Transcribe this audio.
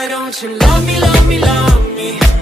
Why don't you love me, love me, love me?